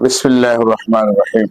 বিসমিল্লাহ রহমান রহিম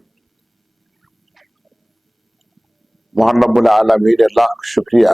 মহানবুল আলমীর লাখ শুক্রিয়া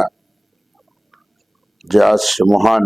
যে আজ মহান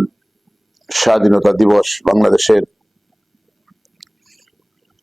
স্বাধীনতা দিবস বাংলাদেশের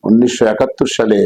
উনিশশো একাত্তর সালে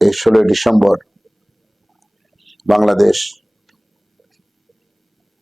এই ষোলোই ডিসেম্বর বাংলাদেশ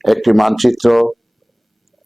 একটি মানচিত্র,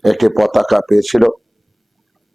একটি পতাকা পেয়েছিল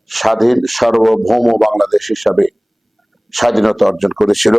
স্বাধীন সার্বভৌম বাংলাদেশ হিসাবে। স্বাধীনতা অর্জন করেছিল।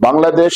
বাংলাদেশ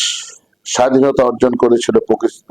স্বাধীনতা অর্জন করেছিল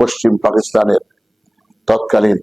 পশ্চিম পাকিস্তানের তৎকালীন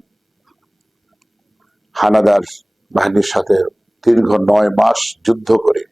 হানাদার বাহিনীর সাথে দীর্ঘ নয় মাস যুদ্ধ করে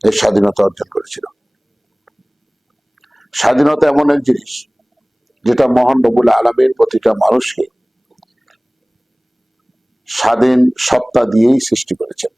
এই স্বাধীনতা অর্জন করেছিল। স্বাধীনতা এমন এক জিনিস, যেটা মহান রবুল আলমের প্রতিটা মানুষকে স্বাধীন সত্তা দিয়েই সৃষ্টি করেছেন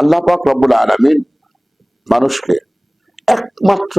আল্লাহ পাক রব্বুল আলমিন মানুষকে একমাত্র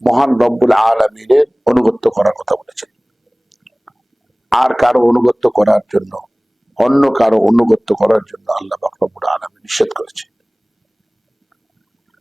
মহান রব্বুল আলমিনের অনুগত্য করার কথা বলেছেন। আর কারও অনুগত্য করার জন্য, অন্য কারও অনুগত্য করার জন্য আল্লাহ পাক রব্বুল আলমিন নিষেধ করেছেন।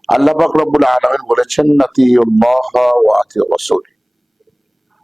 আল্লাহ পাক রব্বুল আলমিন বলেছেন নাতি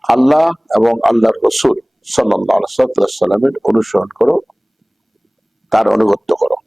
আল্লাহ এবং আল্লাহর রসুল সাল্লাহ সাল্লামের অনুসরণ করো, তার অনুগত্য করো।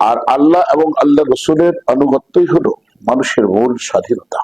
আর আল্লাহ এবং আল্লাহ রসুলের আনুগত্যই হলো মানুষের মূল স্বাধীনতা।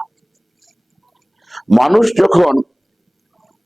মানুষ যখন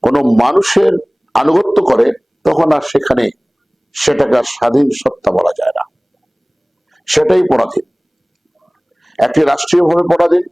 কোন মানুষের আনুগত্য করে, তখন আর সেখানে সেটাকে স্বাধীন সত্তা বলা যায় না। সেটাই পরাধীন। একটি রাষ্ট্রীয়ভাবে পরাধীন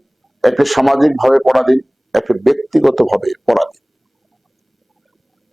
একটি সামাজিক ভাবে পরাধীন একটি ব্যক্তিগত ভাবে পরাধীন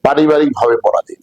পারিবারিক ভাবে পরাধীন।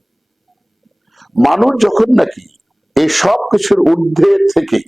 মানুষ যখন নাকি এই সব কিছুর ঊর্ধ্বে থেকে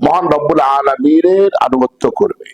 মহান রব্বুল আলমীরের আনুগত্য করবে।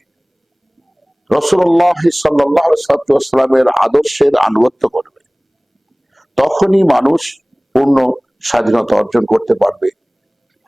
রসুল্লাহ সাল্লামের আদর্শের আনুগত্য করবে। তখনই মানুষ পূর্ণ স্বাধীনতা অর্জন করতে পারবে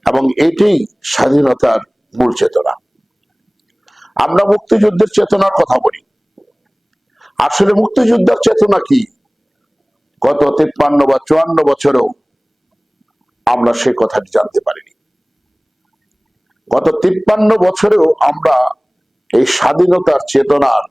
এবং এটাই স্বাধীনতার মূল চেতনা। আমরা মুক্তিযুদ্ধের চেতনার কথা বলি। আসলে মুক্তিযুদ্ধের চেতনা কি? গত তিপ্পান্ন বা চুয়ান্ন বছরেও আমরা সে কথাটি জানতে পারিনি। গত তিপ্পান্ন বছরেও আমরা এই স্বাধীনতার চেতনার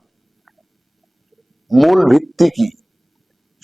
মূল ভিত্তি কি?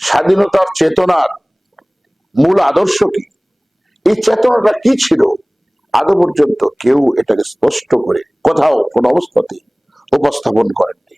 স্বাধীনতার চেতনার মূল আদর্শ কি? এই চেতনাটা কি ছিল? আদৌ পর্যন্ত কেউ এটাকে স্পষ্ট করে কোথাও কোন অবস্থাতেই উপস্থাপন করেননি।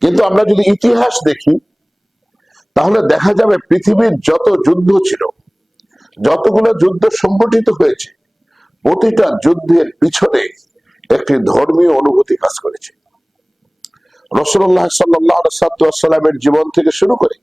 কিন্তু আমরা যদি ইতিহাস দেখি, তাহলে দেখা যাবে পৃথিবীর যত যুদ্ধ ছিল যতগুলো যুদ্ধ সংগঠিত হয়েছে, প্রতিটা যুদ্ধের পিছনে একটি ধর্মীয় অনুভূতি কাজ করেছে। রসুল্লাহ সাল্লামের জীবন থেকে শুরু করে,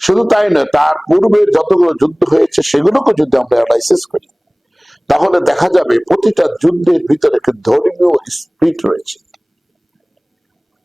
শুধু তাই না তার পূর্বের যতগুলো যুদ্ধ হয়েছে, সেগুলোকে যদি আমরা অ্যানালাইসিস করি, তাহলে দেখা যাবে প্রতিটা যুদ্ধের ভিতরে একটি ধর্মীয় স্পিরিট রয়েছে।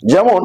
যেমন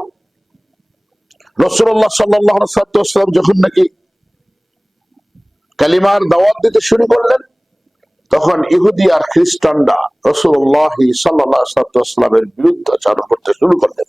রসুল্লাহ সাল্লাম যখন নাকি কালিমার দাওয়াত দিতে শুরু করলেন। তখন ইহুদি আর খ্রিস্টানরা রসুল্লাহ সাল্লামের বিরুদ্ধাচারণ করতে শুরু করলেন।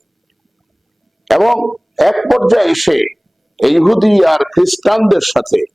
এবং এক পর্যায়ে এসে ইহুদি আর খ্রিস্টানদের সাথে,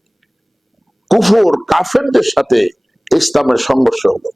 কুফুর, কাফেরদের সাথে ইসলামের সংঘর্ষ হলো।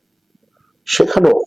সেখানেও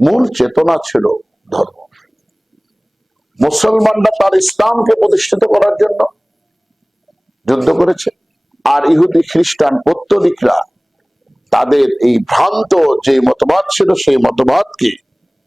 মূল চেতনা ছিল ধর্ম। মুসলমানরা তার ইসলামকে প্রতিষ্ঠিত করার জন্য যুদ্ধ করেছে। আর ইহুদি খ্রিস্টান পত্তলিকরা তাদের এই ভ্রান্ত যে মতবাদ ছিল, সেই মতবাদকে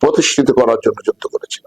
প্রতিষ্ঠিত করার জন্য যুদ্ধ করেছিল।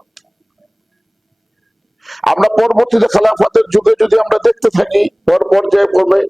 আমরা পরবর্তীতে খেলাফতের যুগে যদি আমরা দেখতে থাকি, পর পর্যায়ে ক্রমে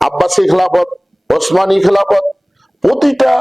আব্বাসী খেলাফত, ওসমানী খেলাফত, প্রতিটা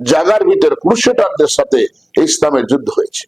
জাগার ভিতরে ক্রুশেটারদের সাথে ইসলামের যুদ্ধ হয়েছে।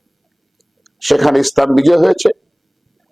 সেখানে ইসলাম বিজয় হয়েছে।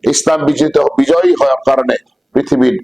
ইসলাম বিজয়িত, বিজয়ী হওয়ার কারণে পৃথিবীর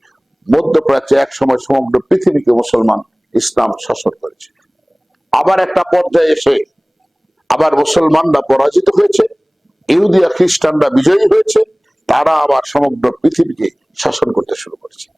মধ্যপ্রাচ্যে এক সময় সমগ্র পৃথিবীকে মুসলমান ইসলাম শাসন করেছে। আবার একটা পর্যায়ে এসে আবার মুসলমানরা পরাজিত হয়েছে ইহুদিয়া খ্রিস্টানরা বিজয়ী হয়েছে, তারা আবার সমগ্র পৃথিবীকে শাসন করতে শুরু করেছে।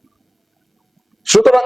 সুতরাং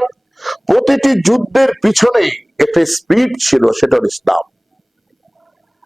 প্রতিটি যুদ্ধের পিছনে একটা স্পিড ছিল, সেটা ইসলাম।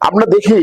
আমরা দেখি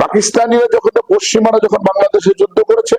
পাকিস্তানিরা যখন পশ্চিমারা যখন বাংলাদেশে যুদ্ধ করেছে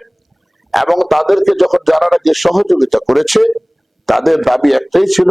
এবং তাদেরকে যখন যারা নাকি সহযোগিতা করেছে, তাদের দাবি একটাই ছিল,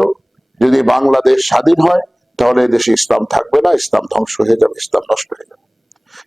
যদি বাংলাদেশ স্বাধীন হয়, তাহলে দেশে ইসলাম থাকবে না, ইসলাম ধ্বংস হয়ে যাবে, ইসলাম নষ্ট হয়ে যাবে।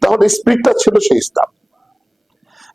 তখন স্পিরিটটা ছিল সেই ইসলাম।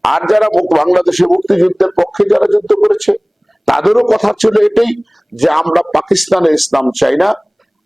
আর যারা বাংলাদেশে মুক্তিযুদ্ধের পক্ষে যারা যুদ্ধ করেছে, তাদেরও কথা ছিল এটাই যে আমরা পাকিস্তানের ইসলাম চাই না,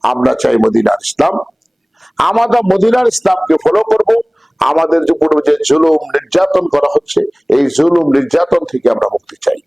আমরা চাই মদিনার ইসলাম। আমরা মদিনার ইসলামকে ফলো করব আমাদের যে পূর্বে যে জুলুম নির্যাতন করা হচ্ছে, এই জুলুম নির্যাতন থেকে আমরা মুক্তি চাই।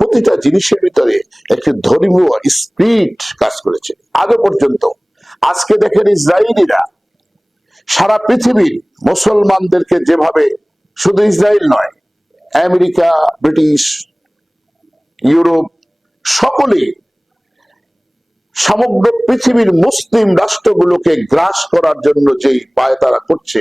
প্রতিটা জিনিসের ভিতরে একটি ধর্মীয় স্পিরিট কাজ করেছে। আগে পর্যন্ত, আজকে দেখেন ইসরায়েলিরা সারা পৃথিবীর মুসলমানদেরকে যেভাবে শুধু ইসরায়েল নয়, আমেরিকা, ব্রিটিশ, ইউরোপ, সকলে সমগ্র পৃথিবীর মুসলিম রাষ্ট্রগুলোকে গ্রাস করার জন্য যেই পায় তারা করছে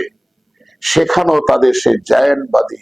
সেখানেও তাদের সেই জায়নবাদী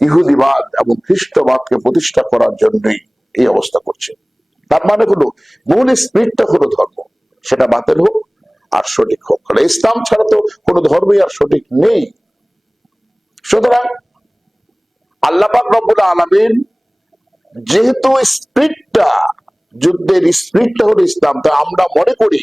ইহুদিবাদ এবং খ্রিস্টবাদকে প্রতিষ্ঠা করার জন্যই এই অবস্থা করছে। তার মানে হলো, মূল স্পিরিটটা হলো ধর্ম। সেটা বাতিল হোক আর সঠিক হোক। কারণ ইসলাম ছাড়া তো কোনো ধর্মই আর সঠিক নেই। সুতরাং আল্লাপাক রব্বুল আলমিন যেহেতু স্পিরিটটা, যুদ্ধের স্পিরিটটা হলো ইসলাম তা আমরা মনে করি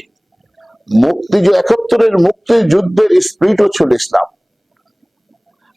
মুক্তি যে একাত্তরের মুক্তি যুদ্ধের স্পিরিটও ছিল ইসলাম।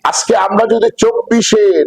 আজকে আমরা যদি চব্বিশের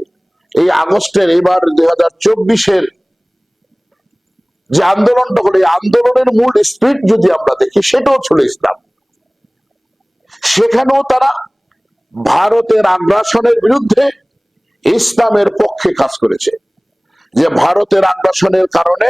এই আগস্টের, এবার দুই হাজার চব্বিশের যে আন্দোলনটা এই আন্দোলনের মূল স্পিরিট যদি আমরা দেখি, সেটাও ছিল ইসলাম। সেখানেও তারা ভারতের আগ্রাসনের বিরুদ্ধে ইসলামের পক্ষে কাজ করেছে। যে ভারতের আগ্রাসনের কারণে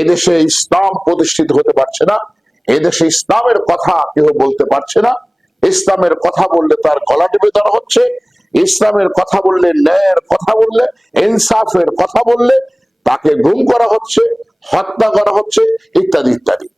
এদেশে ইসলাম প্রতিষ্ঠিত হতে পারছে না, এদেশে ইসলামের কথা কেউ বলতে পারছে না, ইসলামের কথা বললে তার গলা টিপে ধরা হচ্ছে ইসলামের কথা বললে ন্যায়ের কথা বললে, ইনসাফের কথা বললে তাকে গুম করা হচ্ছে, হত্যা করা হচ্ছে, ইত্যাদি ইত্যাদি।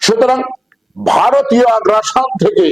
সুতরাং ভারতীয় আগ্রাসন থেকে,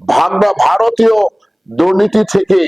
ভাগবা ভারতীয় দুর্নীতি থেকে,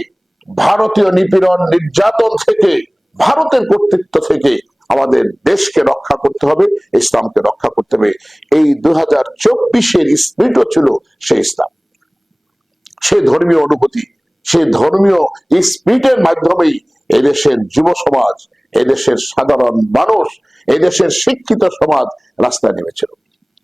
ভারতীয় নিপীড়ন নির্যাতন থেকে, ভারতের কর্তৃত্ব থেকে আমাদের দেশকে রক্ষা করতে হবে, ইসলামকে রক্ষা করতে হবে। এই দু হাজার চব্বিশের স্পিরিটও ছিল সেই ইসলাম। সে ধর্মীয় অনুভূতি সেই ধর্মীয় স্পিরিটের মাধ্যমেই এদেশের যুব সমাজ, এদেশের সাধারণ মানুষ, এদেশের শিক্ষিত সমাজ রাস্তায় নেমেছিল।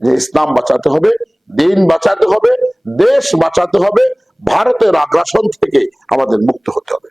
যে ইসলাম বাঁচাতে হবে, দিন বাঁচাতে হবে, দেশ বাঁচাতে হবে, ভারতের আগ্রাসন থেকে আমাদের মুক্ত হতে হবে।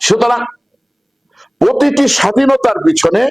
সুতরাং প্রতিটি স্বাধীনতার পিছনে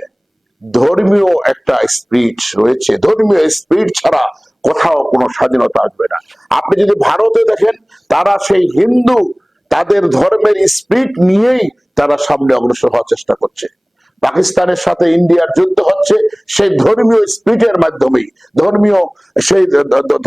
ধর্মীয় একটা স্পিরিট রয়েছে। ধর্মীয় স্পিরিট ছাড়া কোথাও কোনো স্বাধীনতা আসবে না। আপনি যদি ভারতে দেখেন, তারা সেই হিন্দু, তাদের ধর্মের স্পিরিট নিয়েই তারা সামনে অগ্রসর হওয়ার চেষ্টা করছে। পাকিস্তানের সাথে ইন্ডিয়ার যুদ্ধ হচ্ছে, সেই ধর্মীয় স্পিরিটের মাধ্যমেই, ধর্মীয়, সেই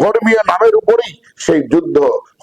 ধর্মীয় নামের উপরেই সেই যুদ্ধ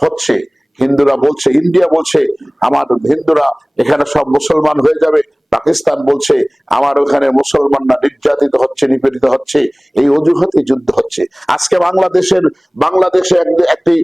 হচ্ছে। হিন্দুরা বলছে, ইন্ডিয়া বলছে, আমার হিন্দুরা এখানে সব মুসলমান হয়ে যাবে পাকিস্তান বলছে, আমার ওখানে মুসলমানরা নির্যাতিত হচ্ছে, নিপীড়িত হচ্ছে, এই অজুহাতে যুদ্ধ হচ্ছে। আজকে বাংলাদেশের, বাংলাদেশে একটি,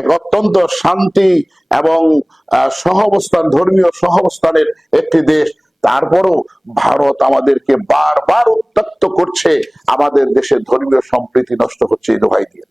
এক অত্যন্ত শান্তি এবং সহাবস্থান, ধর্মীয় সহাবস্থানের একটি দেশ। তারপরও ভারত আমাদেরকে বারবার উত্তক্ত করছে, আমাদের দেশে ধর্মীয় সম্প্রীতি নষ্ট হচ্ছে এই দোহাই দিয়ে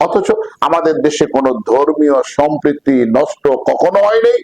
অথচ আমাদের দেশে কোনো ধর্মীয় সম্প্রীতি নষ্ট কখনো হয়নি,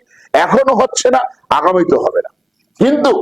এখনও হচ্ছে না আগামীতে হবে না। কিন্তু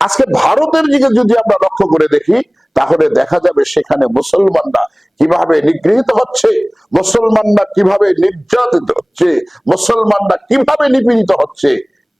আজকে ভারতের দিকে যদি আমরা লক্ষ্য করে দেখি, তাহলে দেখা যাবে সেখানে মুসলমানরা কীভাবে নিগৃহীত হচ্ছে, মুসলমানরা কীভাবে নির্যাতিত হচ্ছে, মুসলমানরা কীভাবে নিপীড়িত হচ্ছে,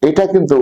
এটা কিন্তু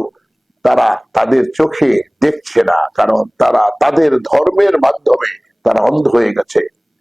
তারা তাদের চোখে দেখছে না, কারণ তারা তাদের ধর্মের মাধ্যমে তারা অন্ধ হয়ে গেছে।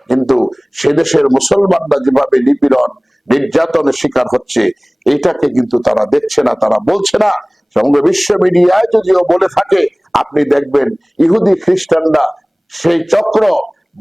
কিন্তু সে দেশের মুসলমানরা যেভাবে নিপীড়ন, নির্যাতনের শিকার হচ্ছে, এটাকে কিন্তু তারা দেখছে না, তারা বলছে না সমগ্র বিশ্ব মিডিয়ায় যদিও বলে থাকে, আপনি দেখবেন ইহুদি খ্রিস্টানরা সেই চক্র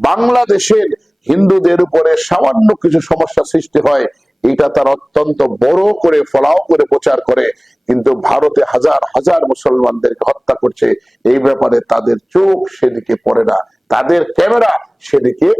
বাংলাদেশের হিন্দুদের উপরে সামান্য কিছু সমস্যা সৃষ্টি হয়। এটা তার অত্যন্ত বড় করে, ফলাও করে প্রচার করে। কিন্তু ভারতে হাজার হাজার মুসলমানদেরকে হত্যা করছে। এই ব্যাপারে তাদের চোখ সেদিকে পড়ে না। তাদের ক্যামেরা সেদিকে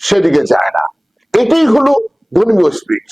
সেদিকে যায় না। এটাই হলো ধর্মীয় স্পিচ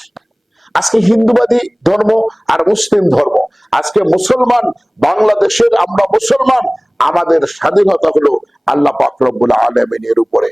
আজকে হিন্দুবাদী ধর্ম আর মুসলিম ধর্ম। আজকে মুসলমান, বাংলাদেশের আমরা মুসলমান, আমাদের স্বাধীনতা হলো আল্লাহ পাক রব্বুল আলমিনের উপরে।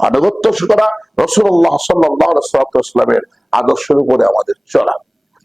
আনুগত্য করা রসুল্লাহ সাল্লামের আদর্শের উপরে আমাদের চলা।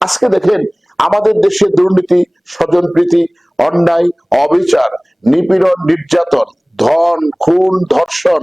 আজকে দেখেন, আমাদের দেশে দুর্নীতি, স্বজনপ্রীতি, অন্যায়, অবিচার, নিপীড়ন, নির্যাতন, ধন, খুন, ধর্ষণ,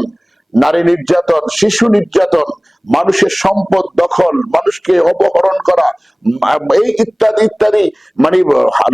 নারী নির্যাতন, শিশু নির্যাতন মানুষের সম্পদ দখল, মানুষকে অপহরণ করা, এই ইত্যাদি ইত্যাদি মানে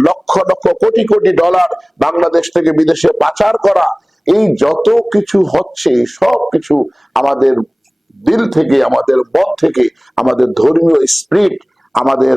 লক্ষ লক্ষ কোটি কোটি ডলার বাংলাদেশ থেকে বিদেশে পাচার করা, এই যত কিছু হচ্ছে, সব কিছু আমাদের দিল থেকে, আমাদের মন থেকে, আমাদের ধর্মীয় স্পিরিট আমাদের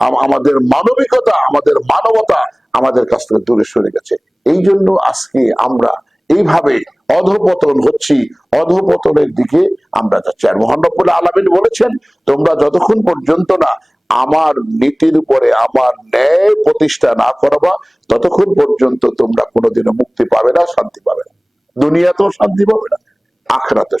আমাদের মানবিকতা, আমাদের মানবতা আমাদের কাছ থেকে দূরে সরে গেছে। এই জন্য আজকে আমরা এইভাবে অধপতন হচ্ছি। অধপতনের দিকে আমরা যাচ্ছি। আর মোহাম্মদ আলামিন বলেছেন, তোমরা যতক্ষণ পর্যন্ত না আমার নীতির উপরে আমার ন্যায় প্রতিষ্ঠা না করবা, ততক্ষণ পর্যন্ত তোমরা কোনোদিনও মুক্তি পাবে না, শান্তি পাবে না। দুনিয়াতেও শান্তি পাবে না, আখরাতেও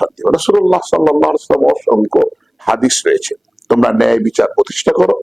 শান্তি পাবে রসুল্লাহ সাল্লাম অসংখ্য হাদিস রয়েছে। তোমরা ন্যায় বিচার প্রতিষ্ঠা করো,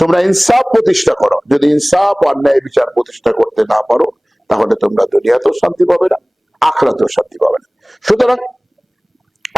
তোমরা ইনসাফ প্রতিষ্ঠা করো। যদি ইনসাফ আর ন্যায় বিচার প্রতিষ্ঠা করতে না পারো তাহলে তোমরা দুনিয়াতেও শান্তি পাবে না, আখরাতেও শান্তি পাবে না। সুতরাং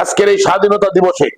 আজকের এই স্বাধীনতা দিবসে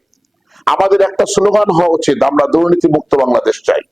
আমাদের একটা স্লোগান হওয়া উচিত, আমরা দুর্নীতি মুক্ত বাংলাদেশ চাই।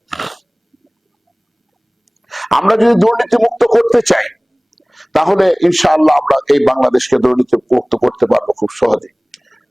আমরা যদি দুর্নীতি মুক্ত করতে চাই, তাহলে ইনশাআল্লাহ আমরা এই বাংলাদেশকে দুর্নীতি মুক্ত করতে পারব খুব সহজে।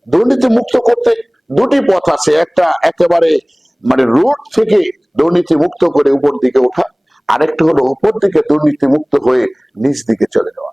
দুর্নীতি মুক্ত করতে দুটি পথ আছে, একটা একেবারে মানে রুট থেকে দুর্নীতি মুক্ত করে উপর দিকে ওঠা আরেকটা হলো, উপর দিকে দুর্নীতি মুক্ত হয়ে নিচ দিকে চলে যাওয়া।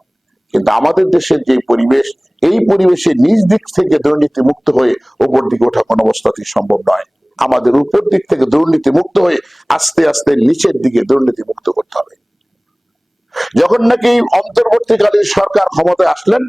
কিন্তু আমাদের দেশের যে পরিবেশ, এই পরিবেশে নিজ দিক থেকে দুর্নীতি মুক্ত হয়ে উপর দিকে ওঠা কোনো অবস্থাতেই সম্ভব নয়। আমাদের উপর দিক থেকে দুর্নীতি মুক্ত হয়ে আস্তে আস্তে নিচের দিকে দুর্নীতি মুক্ত করতে হবে। যখন নাকি অন্তর্বর্তীকালীন সরকার ক্ষমতায় আসলেন,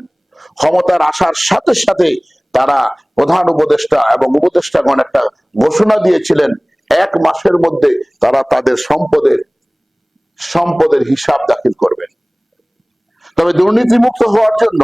ক্ষমতার আসার সাথে সাথে তারা প্রধান উপদেষ্টা এবং উপদেষ্টাগণ একটা ঘোষণা দিয়েছিলেন, এক মাসের মধ্যে তারা তাদের সম্পদের সম্পদের হিসাব দাখিল করবেন। তবে দুর্নীতিমুক্ত হওয়ার জন্য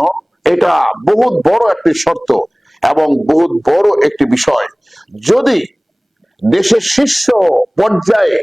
এটা বহুত বড় একটি শর্ত এবং বহুত বড় একটি বিষয়। যদি দেশের শীর্ষ পর্যায়ে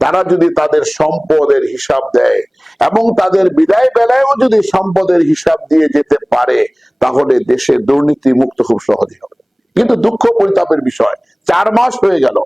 তারা যদি তাদের সম্পদের হিসাব দেয় এবং তাদের বিদায় বেলায়ও যদি সম্পদের হিসাব দিয়ে যেতে পারে, তাহলে দেশে দুর্নীতি মুক্ত খুব সহজে হবে। কিন্তু দুঃখ পরিতাপের বিষয়, চার মাস হয়ে গেল,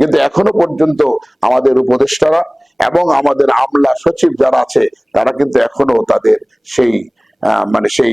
কিন্তু এখনও পর্যন্ত আমাদের উপদেষ্টারা এবং আমাদের আমলা সচিব যারা আছে, তারা কিন্তু এখনও তাদের সেই মানে সেই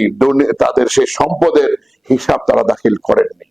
তাদের সেই সম্পদের হিসাব তারা দাখিল করেননি।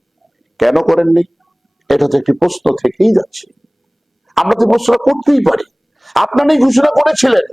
কেন করেননি? এটা তো একটি প্রশ্ন থেকেই যাচ্ছে। আমরা তো প্রশ্ন করতেই পারি। আপনারাই ঘোষণা করেছিলেন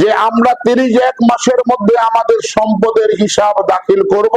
যে আমরা তিরিশ এক মাসের মধ্যে আমাদের সম্পদের হিসাব দাখিল করব।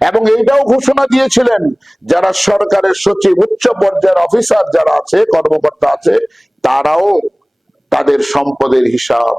এবং এইটাও ঘোষণা দিয়েছিলেন যারা সরকারের সচিব, উচ্চ পর্যায়ের অফিসার যারা আছে, কর্মকর্তা আছে, তারাও তাদের সম্পদের হিসাব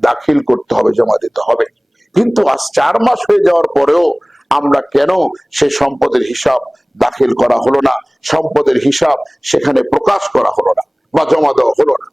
দাখিল করতে হবে, জমা দিতে হবে। কিন্তু আজ চার মাস হয়ে যাওয়ার পরেও আমরা কেন সে সম্পদের হিসাব দাখিল করা হলো না? সম্পদের হিসাব সেখানে প্রকাশ করা হলো না বা জমা দেওয়া হলো না।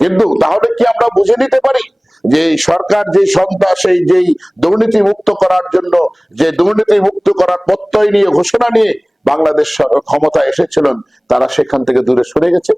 কিন্তু তাহলে কি আমরা বুঝে নিতে পারি? যে সরকার যে সন্ত্রাস এই যেই দুর্নীতি মুক্ত করার জন্য, যে দুর্নীতি মুক্ত করার প্রত্যয় নিয়ে, ঘোষণা নিয়ে বাংলাদেশ ক্ষমতা এসেছিলেন, তারা সেখান থেকে দূরে সরে গেছে।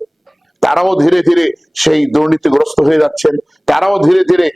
তারাও ধীরে ধীরে সেই দুর্নীতিগ্রস্ত হয়ে যাচ্ছেন। তারাও ধীরে ধীরে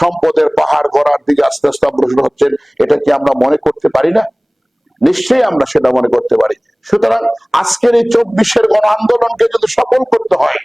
সম্পদের পাহাড় গড়ার দিকে আস্তে আস্তে অগ্রসর হচ্ছেন। এটা কি আমরা মনে করতে পারি না? নিশ্চয়ই আমরা সেটা মনে করতে পারি। সুতরাং আজকের এই চব্বিশের গণ আন্দোলনকে যদি সফল করতে হয়,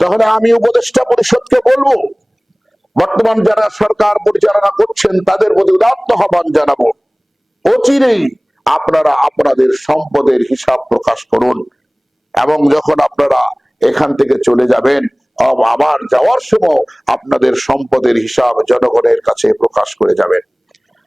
তাহলে আমি উপদেষ্টা পরিষদকে বলব বর্তমান যারা সরকার পরিচালনা করছেন, তাদের প্রতি উদাত্ত আহ্বান জানাব। অচিরেই আপনারা আপনাদের সম্পদের হিসাব প্রকাশ করুন এবং যখন আপনারা এখান থেকে চলে যাবেন আব- আবার যাওয়ার সময় আপনাদের সম্পদের হিসাব জনগণের কাছে প্রকাশ করে যাবেন।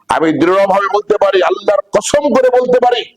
আমি দৃঢ়ভাবে বলতে পারি, আল্লাহর কসম করে বলতে পারি,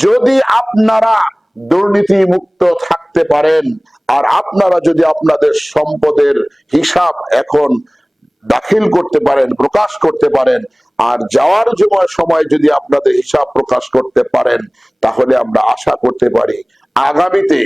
যদি আপনারা দুর্নীতি মুক্ত থাকতে পারেন, আর আপনারা যদি আপনাদের সম্পদের হিসাব এখন দাখিল করতে পারেন, প্রকাশ করতে পারেন। আর যাওয়ার সময় যদি আপনাদের হিসাব প্রকাশ করতে পারেন, তাহলে আমরা আশা করতে পারি আগামীতে,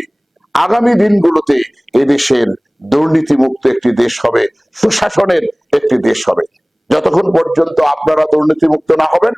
আগামী দিনগুলোতে এদেশের দুর্নীতি মুক্ত একটি দেশ হবে, সুশাসনের একটি দেশ হবে। যতক্ষণ পর্যন্ত আপনারা দুর্নীতি মুক্ত না হবেন,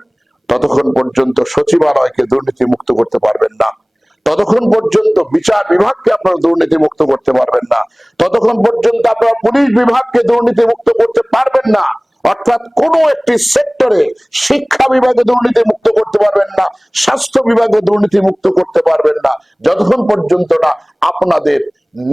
ততক্ষণ পর্যন্ত সচিবালয়কে দুর্নীতি মুক্ত করতে পারবেন না। ততক্ষণ পর্যন্ত বিচার বিভাগকে আপনারা দুর্নীতি মুক্ত করতে পারবেন না। ততক্ষণ পর্যন্ত আপনারা পুলিশ বিভাগকে দুর্নীতি মুক্ত করতে পারবেন না। অর্থাৎ কোন একটি সেক্টরে শিক্ষা বিভাগে দুর্নীতি মুক্ত করতে পারবেন না, স্বাস্থ্য বিভাগে দুর্নীতি মুক্ত করতে পারবেন না। যতক্ষণ পর্যন্ত না আপনাদের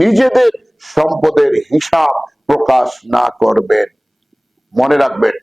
নিজেদের সম্পদের হিসাব প্রকাশ না করবেন। মনে রাখবেন,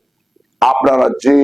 আপনারা যে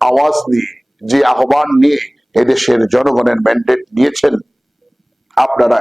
আওয়াজ নিয়ে, যে আহ্বান নিয়ে এদেশের জনগণের ম্যান্ডেট নিয়েছেন আপনারা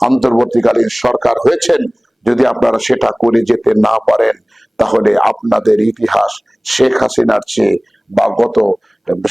অন্তর্বর্তীকালীন সরকার হয়েছেন, যদি আপনারা সেটা করে যেতে না পারেন, তাহলে আপনাদের ইতিহাস শেখ হাসিনার চেয়ে বা গত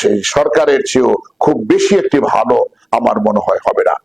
সেই সরকারের চেয়েও খুব বেশি একটি ভালো আমার মনে হয় হবে না।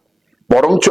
বরঞ্চ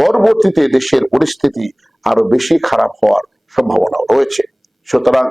পরবর্তীতে দেশের পরিস্থিতি আরও বেশি খারাপ হওয়ার সম্ভাবনা রয়েছে। সুতরাং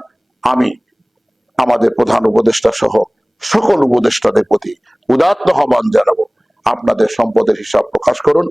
আমি আমাদের প্রধান উপদেষ্টা সহ সকল উপদেষ্টাদের প্রতি উদাত্ত আহ্বান জানাব। আপনাদের সম্পদের হিসাব প্রকাশ করুন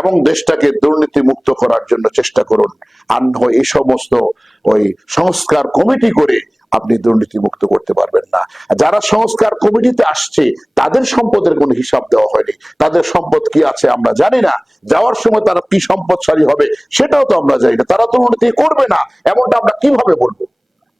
এবং দেশটাকে দুর্নীতি মুক্ত করার জন্য চেষ্টা করুন। আর এই সমস্ত ওই সংস্কার কমিটি করে আপনি দুর্নীতি মুক্ত করতে পারবেন না। যারা সংস্কার কমিটিতে আসছে, তাদের সম্পদের কোনো হিসাব দেওয়া হয়নি। তাদের সম্পদ কি আছে আমরা জানি না। যাওয়ার সময় তারা কি সম্পদশালী হবে, সেটাও তো আমরা জানি না। তারা দুর্নীতি করবে না, এমনটা আমরা কীভাবে বলব?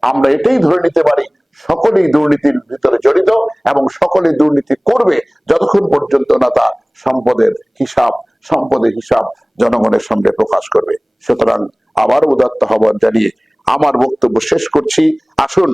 আমরা এটাই ধরে নিতে পারি সকলেই দুর্নীতির ভিতরে জড়িত এবং সকলেই দুর্নীতি করবে যতক্ষণ পর্যন্ত না তা সম্পদের হিসাব সম্পদের হিসাব জনগণের সামনে প্রকাশ করবে। সুতরাং আবার উদাত্ত আহ্বান জানিয়ে আমার বক্তব্য শেষ করছি। আসুন,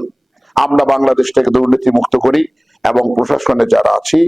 আমরা বাংলাদেশটাকে দুর্নীতি মুক্ত করি এবং প্রশাসনে যারা আছি,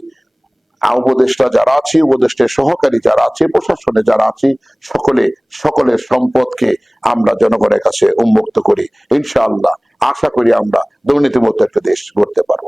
উপদেষ্টা যারা আছি, উপদেষ্টের সহকারী যারা আছে, প্রশাসনে যারা আছি, সকলে, সকলের সম্পদকে আমরা জনগণের কাছে উন্মুক্ত করি। ইনশাআল্লাহ। আশা করি আমরা দুর্নীতিমুক্ত একটা দেশ গড়তে পারব।